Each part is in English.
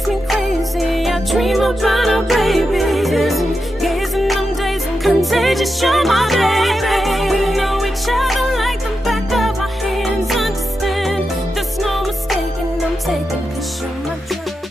makes me crazy. I dream about our babies. Gazing them days and contagious. You're my baby. We know each other like the back of our hands. Understand, there's no mistaking. I'm taking cause you're my drug.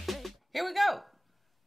Here we go.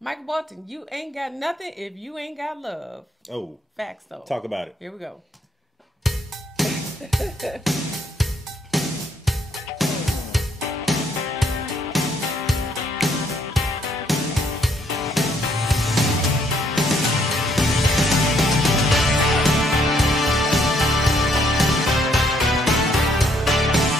Michael Bolton, you ain't got nothing if you ain't got love. Oh, Facts though. talk about it. Here we go.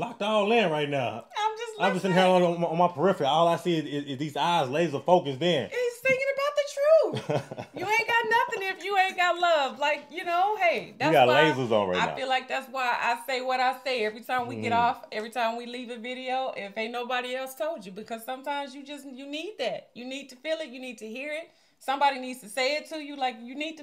locked all in right now. I'm just I'm just in listening. here on, on my periphery. All I see is, is, is these eyes laser focused in. He's thinking about the truth. you ain't got nothing if you ain't got love. Like, you know, hey, that's got why lasers on right I now. feel like that's why I say what I say every time we Mm. get off, every time we leave a video, if ain't nobody else told you. Because sometimes you just you need that. You need to feel it, you need to hear it. Somebody needs to say it to you. Like you need to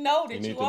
know that You you, to know.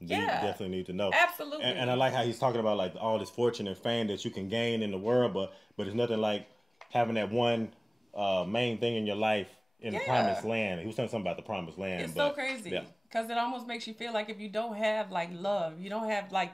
Yeah. definitely need to know. Absolutely. And, and I like how he's talking about like all this fortune and fame that you can gain in the world, but but it's nothing like having that one uh, main thing in your life in the promised land. He was saying something about the promised land. It's but, so crazy Yeah. because it almost makes you feel like if you don't have like love, you don't have like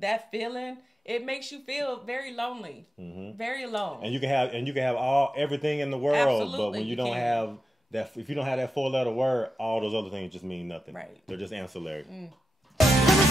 that feeling, it makes you feel very lonely, very alone. Mm-hmm. And you can have and you can have all everything in the world, but when you, you don't can. have that, if you don't have that four letter word, all those other things just mean nothing. Right. They're just ancillary. Mm.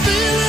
And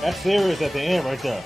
That's serious at the end right there.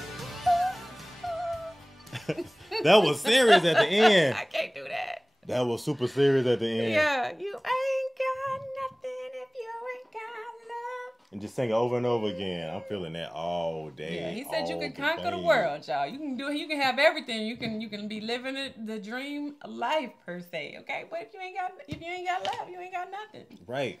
that was serious at the end. I can't do that. That was super serious at the end. Yeah, you ain't got nothing if you ain't got love. And just sing it over and over again. I'm feeling that all day. Yeah, he said you can conquer the world, y'all. You can do it. you can have everything. You can you can be living it, the dream life per se. Okay, but if you ain't got if you ain't got love, you ain't got nothing. Right.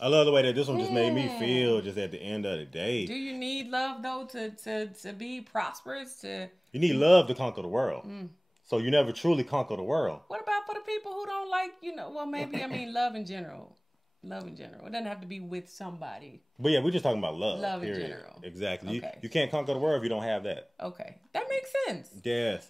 I love the way that this one just made me feel just at the end of the day. Do you need love though to to to be prosperous? To You need love to conquer the world. Mm. So you never truly conquer the world. what about for the people who don't like you know? Well, maybe I mean love in general. Love in general. It doesn't have to be with somebody. But yeah, we're just talking about love. Love in general. Exactly. Okay. You, you can't conquer the world if you don't have that. Okay, that makes sense. Yes.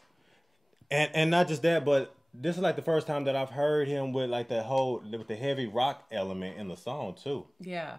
And and not just that, but this is like the first time that I've heard him with like the whole with the heavy rock element in the song too. Yeah.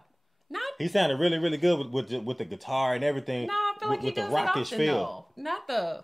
Not He sounded really really good with with, the- with the guitar and everything. no, I feel with, like he with does the rockish often feel. though. Not the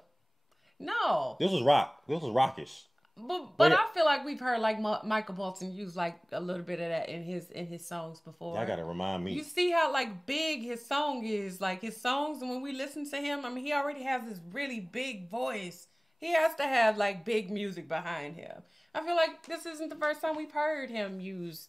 no. This was rock. This was rockish. But but yeah. I feel like we've heard like Ma- Michael Bolton use like a little bit of that in his in his songs before. Y'all gotta remind me. You see how like big his song is, like his songs, and when we listen to him, I mean, he already has this really big voice. He has to have like big music behind him. I feel like this isn't the first time we've heard him use,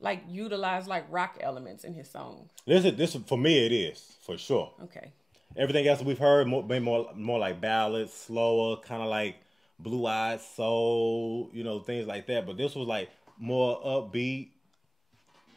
like, utilize like rock elements in his songs. This is this for me it is for sure. Okay. Everything else we've heard more been more more like ballads, slower, kind of like blue eyed soul, you know, things like that. But this was like more upbeat,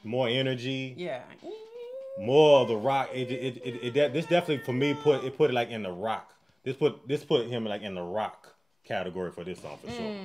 more energy, Yeah. more of the rock. It it, it, it, it this definitely for me put it put it like in the rock. This put this put him like in the rock category for this song for sure.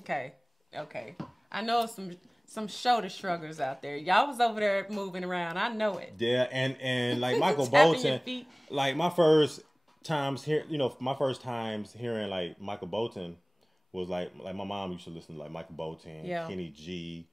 Okay. Okay. I know some some shoulder shruggers out there. Y'all was over there moving around. I know it. Yeah, and and like Michael Bolton, like my first times here, you know, my first times hearing like Michael Bolton was like like my mom used to listen to like Michael Bolton, Yeah. Kenny G.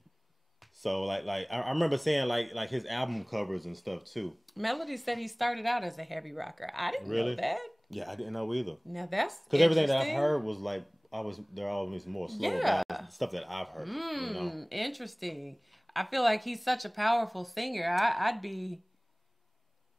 So like like I, I remember seeing like like his album covers and stuff too. Melody said he started out as a heavy rocker. I didn't Really? know that. Yeah, I didn't know either Now that's because everything that I've heard was like I was there always more slow Yeah. stuff that I've heard. You know, Hmm, interesting. I feel like he's such a powerful singer. I, I'd be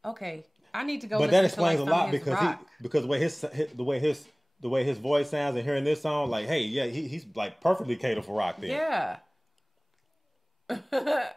okay. I need to go. but that to, like, explains a lot because rock. he because the way his, his the way his the way his voice sounds and hearing this song, like hey, yeah, he, he's like perfectly catered for rock there. Yeah.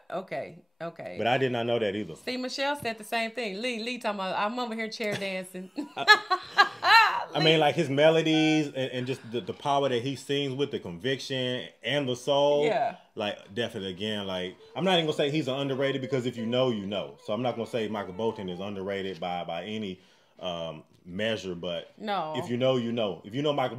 okay. Okay. But I did not know that either. See, Michelle said the same thing. Lee, Lee talking about, I'm over here chair dancing. I mean, like his melodies and, and just the, the power that he sings with, the conviction and the soul. Yeah. Like, definitely, again, like, I'm not even gonna say he's underrated because if you know, you know. So I'm not gonna say Michael Bolton is underrated by by any um, measure, but No. if you know, you know. If you know Michael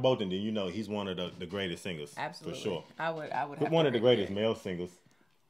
Bolton, then you know he's one of the, the greatest singers. Absolutely. For sure. I would, I would have One to of the greatest male singers.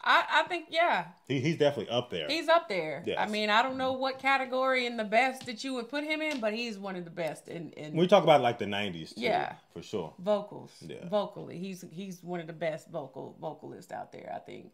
I, I think, yeah, He, he's definitely up there. he's up there. Yes. I mean, I don't know what category in the best that you would put him in, but he's one of the best in, in we talk about like the 90s, too, Yeah. For sure. vocals. Yeah. Vocally, he's he's one of the best vocal vocalists out there. I think,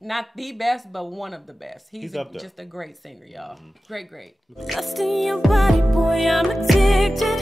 not the best, but one of the best. He's, He's a- up there. just a great singer, y'all. Mm-hmm. Great, great. Lust in your body, boy, I'm addicted.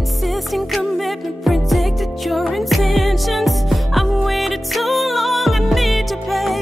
Insisting commitment predicted your intentions. I've waited too long, You, baby.